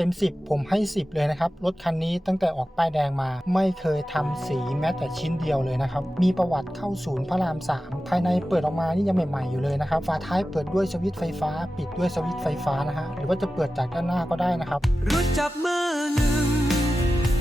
ต็ม 10 ผมให้ 10 เลยนะครับ รถคันนี้ตั้งแต่ออกป้ายแดงมา ไม่เคยทำสีแม้แต่ชิ้นเดียวเลยนะครับ มีประวัติเข้าศูนย์พระราม 3 ภายในเปิดออกมานี่ยังใหม่ๆอยู่เลยนะครับ ฝาท้ายเปิดด้วยสวิตช์ไฟฟ้า ปิดด้วยสวิตช์ไฟฟ้านะฮะ หรือว่าจะเปิดจากด้านหน้าก็ได้นะครับรู้จับมือหนึ่ง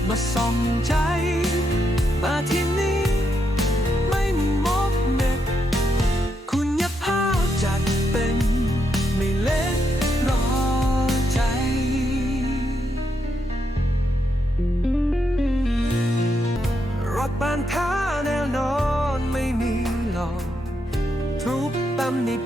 มาส่องใจมาที่นี่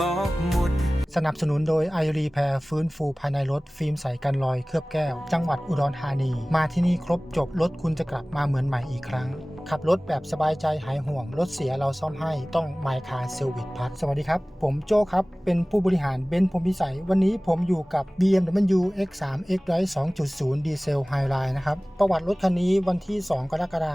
บอกหมด สนับสนุนโดยไอรีแพรฟื้นฟูภายในรถ ฟิล์มใสกันรอยเคลือบแก้ว จังหวัดอุดรธานี มาที่นี่ครบจบรถคุณจะกลับมาเหมือนใหม่อีกครั้ง ขับรถแบบสบายใจหายห่วง รถเสียเราซ่อมให้ต้อง My Car Service Plus สวัสดีครับ ผมโจครับ เป็นผู้บริหารเบนซ์พรมพิสัย วันนี้ผมอยู่กับ BMW X3 X Drive 2.0ดีเซล Highline นะครับ ประวัติรถคันนี้วันที่ 2 กรกฎา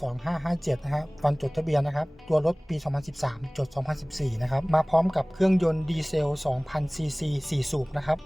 คม 2557 นะครับวันจดทะเบียนนะครับ ตัวรถปี 2013 จด 2014 นะครับ มาพร้อมกับเครื่องยนต์ดีเซล 2,000ซีซี4สูบนะครับ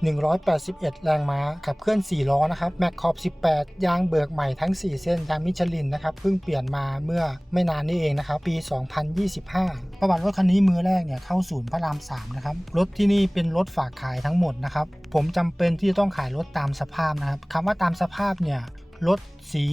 181 แรงม้า ขับเคลื่อน 4 ล้อนะครับ แม็กขอบ 18 ยางเบิกใหม่ทั้ง 4 เส้นยางมิชลินนะครับ เพิ่งเปลี่ยนมาเมื่อไม่นานนี้เองนะครับ ปี 2025 ประวัติรถคันนี้มือแรกเนี่ยเข้าศูนย์พระราม 3 นะครับ รถที่นี่เป็นรถฝากขายทั้งหมดนะครับ ผมจำเป็นที่จะต้องขายรถตามสภาพนะครับคำว่าตามสภาพเนี่ยรถสี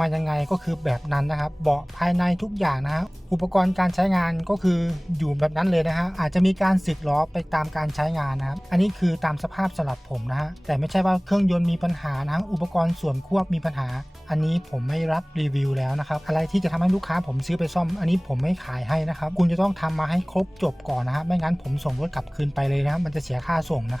มายังไงก็คือแบบนั้นนะครับ เบาะภายในทุกอย่างนะฮะอุปกรณ์การใช้งานก็คืออยู่แบบนั้นเลยนะฮะอาจจะมีการสึกล้อไปตามการใช้งานนะครับอันนี้คือตามสภาพสำหรับผมนะฮะแต่ไม่ใช่ว่าเครื่องยนต์มีปัญหานะอุปกรณ์ส่วนควบมีปัญหา อันนี้ผมไม่รับรีวิวแล้วนะครับอะไรที่จะทำให้ลูกค้าผมซื้อไปซ่อม อันนี้ผมไม่ขายให้นะครับคุณจะต้องทำมาให้ครบจบก่อนนะฮะไม่งั้นผมส่งรถกลับคืนไปเลยนะมันจะเสียค่าส่งนะ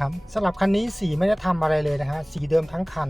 ครับสำหรับคันนี้สีไม่ได้ทำอะไรเลยนะฮะสีเดิมทั้งคัน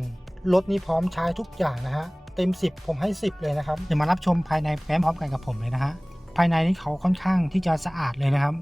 รถนี้พร้อมใช้ทุกอย่างนะฮะ เต็ม 10 ผมให้ 10 เลยนะครับเดี๋ยวมารับชมภายในแฟ้มพร้อมกันกับผมเลยนะฮะภายในนี่เขาค่อนข้างที่จะสะอาดเลยนะครับ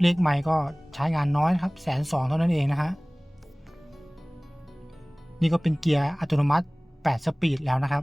เลขไมค์ก็ใช้งานน้อยครับแสนสองเท่านั้นเองนะฮะนี่ก็เป็นเกียร์อัตโนมัติ 8 สปีดแล้วนะครับ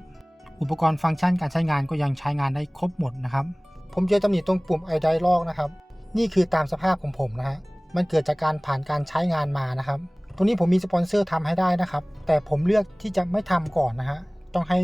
อุปกรณ์ฟังก์ชันการใช้งานก็ยังใช้งานได้ครบหมดนะครับ ผมจอตำหนิตรงปุ่มไอไดลอกนะครับ นี่คือตามสภาพของผมนะฮะ มันเกิดจากการผ่านการใช้งานมานะครับ ตรงนี้ผมมีสปอนเซอร์ทำให้ได้นะครับ แต่ผมเลือกที่จะไม่ทำก่อนนะฮะ ต้องให้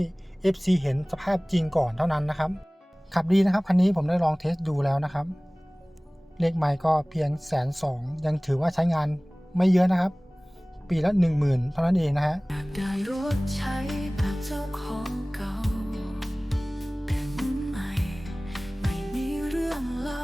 FC เห็นสภาพจริงก่อนเท่านั้นนะครับ ขับดีนะครับคันนี้ผมได้ลองเทสดูแล้วนะครับ เลขไมล์ก็เพียงแสนสองยังถือว่าใช้งานไม่เยอะนะครับ ปีละ 1 0,000เท่านั้นเองนะฮะรถใช้แบบเจ้าของเก่าเป็นใหม่ไม่มีเรื่องเล่า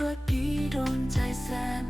รถดีโดนใจแสน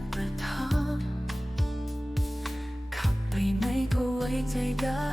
ใจได้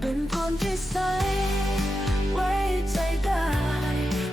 เป็นคนที่ใสไว้ใจได้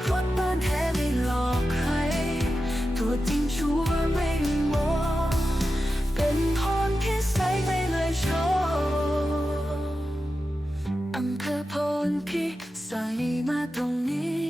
รถบ้านแท้ไม่หลอกใคร ตัวจริงชัวร์ไม่มีโมเป็นพรที่ใสไปเลยโชว์อำเภอพนพิสัยมาตรงนี้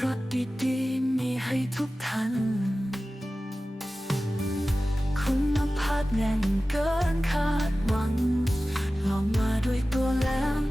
รถดีๆมีให้ทุกท่าน แน่นเกินคาดหวังลองมาด้วยตัวแล้ว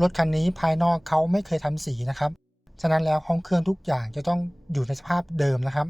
รถคันนี้ภายนอกเขาไม่เคยทำสีนะครับ ฉะนั้นแล้วห้องเครื่องทุกอย่างจะต้องอยู่ในสภาพเดิมนะครับ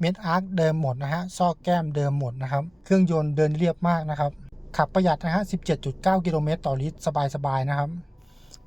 เม็ดอาร์คเดิมหมดนะฮะ ซอกแก้มเดิมหมดนะครับ เครื่องยนต์เดินเรียบมากนะครับ ขับประหยัดนะฮะ 17.9 กิโลเมตรต่อลิตรสบายๆนะครับ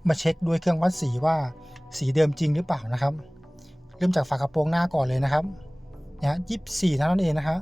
มาเช็คด้วยเครื่องวัดสีว่าสีเดิมจริงหรือเปล่านะครับ เริ่มจากฝากระโปรงหน้าก่อนเลยนะครับนะฮะ24เท่านั้นเองนะฮะ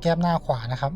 แก้มหน้าขวานะครับ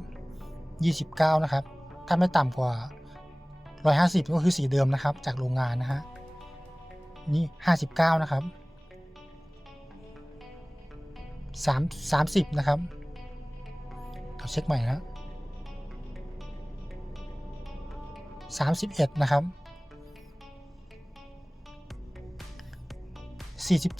29 นะครับ ถ้าไม่ต่ำกว่า 150 ก็คือสีเดิมนะครับ จากโรงงานนะฮะ นี่ 59 นะครับ 3 30 นะครับเราเช็คใหม่นะ31 นะครับ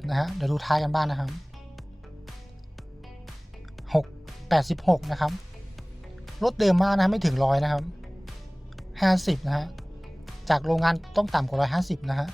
47 นะฮะ เดี๋ยวดูท้ายกันบ้างนะครับ 6 86 นะครับ รถเดิมมากนะไม่ถึงร้อยนะครับ 50 นะฮะ จากโรงงานต้องต่ำกว่า 150 นะฮะ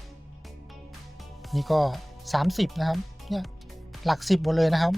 นี่ก็ 30 นะครับ เนี่ย หลัก 10 หมดเลยนะครับ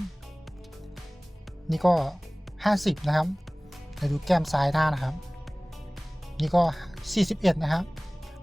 นี่ก็ 50 นะครับเดี๋ยวดูแก้มซ้ายหน้านะครับ นี่ก็ 41 นะครับ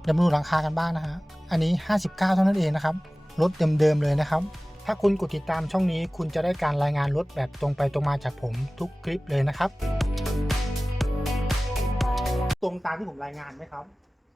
เดี๋ยวมาดูหลังคากันบ้างนะฮะ อันนี้ 59 เท่านั้นเองนะครับ รถเดิมๆเลยนะครับถ้าคุณกดติดตามช่องนี้คุณจะได้การรายงานรถแบบตรงไปตรงมาจากผมทุกคลิปเลยนะครับ ตรงตามที่ผมรายงานไหมครับ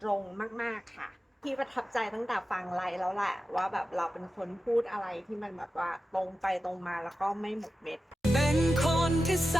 ตรงมาก ๆค่ะพี่ประทับใจตั้งแต่ฟังไลฟ์แล้วแหละว่าแบบเราเป็นคนพูดอะไรที่มันแบบว่าตรงไปตรงมาแล้วก็ไม่หมกเม็ด เป็นคนที่ใส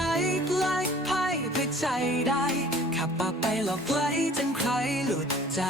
ใกล้ไพ่เพื่อใจได้ขับปากไปหลอกไหลจนใครหลุดใจ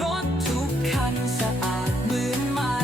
รถทุกคันสะอาดเหมือนใหม่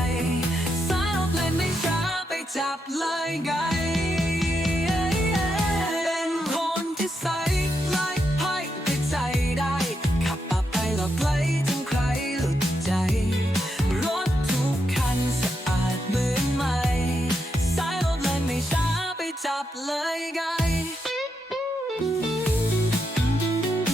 สายออกเลยไม่ช้าไปจับเลยไง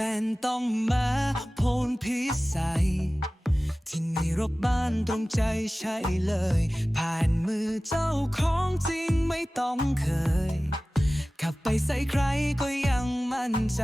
เป็นต้องมาโพนพิสัย ที่นี่รบบ้านตรงใจใช่เลย ผ่านมือเจ้าของจริงไม่ต้องเคย ขับไปใส่ใครก็ยังมั่นใจ